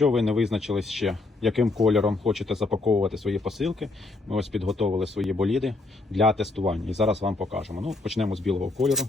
Якщо ви не визначились ще, яким кольором хочете запаковувати свої посилки, ми ось підготовили свої боліди для тестування. І зараз вам покажемо. Ну, почнемо з білого кольору,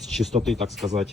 з чистоти, так сказати.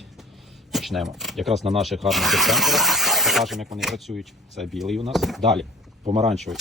Почнемо. Якраз на наших гарних децентерах покажемо, як вони працюють. Це білий у нас. Далі помаранчевий.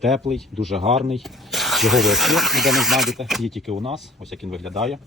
Теплий, дуже гарний. Його ви взагалі ніде не знайдете. Є тільки у нас. Ось як він виглядає.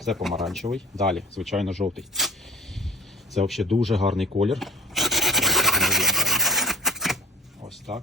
Це помаранчевий. Далі, звичайно, жовтий. Це взагалі дуже гарний колір. Так.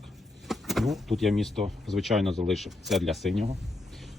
Ну, тут я місто, звичайно, залишив. Це для синього.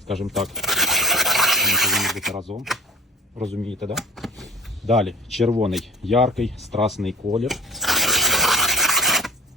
Скажімо так. Вони повинні бути разом. Розумієте? Да? Далі червоний, яркий, страсний колір.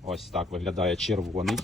Ось так виглядає червоний.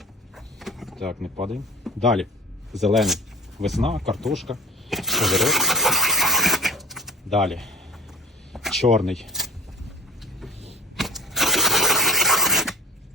Так, не падаємо. Далі зелений. Весна, картошка, огірок. Далі. Чорний.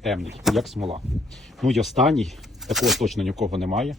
Темний, як смола. Ну і останній, такого точно нікого немає.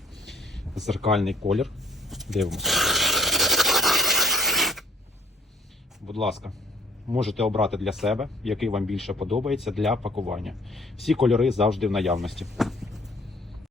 Зеркальний колір. Дивимося. Будь ласка, можете обрати для себе, який вам більше подобається для пакування. Всі кольори завжди в наявності.